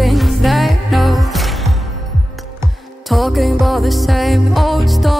things they know. Talking about the same old stories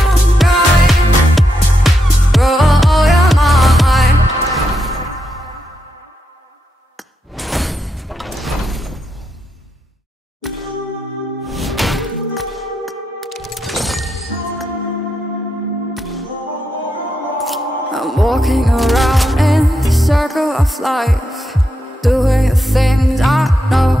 I'm walking around in the circle of life, doing the things I know.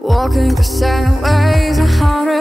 Walking the same ways a hundred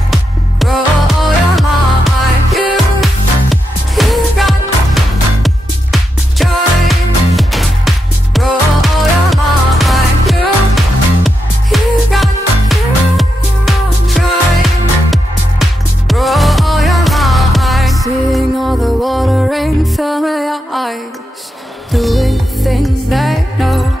your eyes. Doing things they know.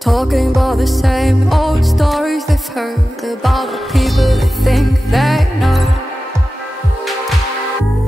Talking about the same old stories they've heard about the people they think they know.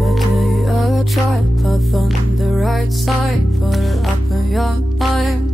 But do you ever try to path on the right side? Put it up in your mind.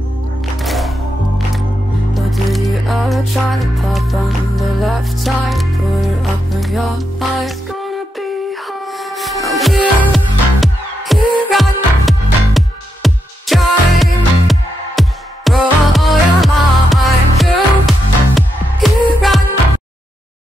But do you ever try to